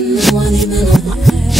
you wanting it on my.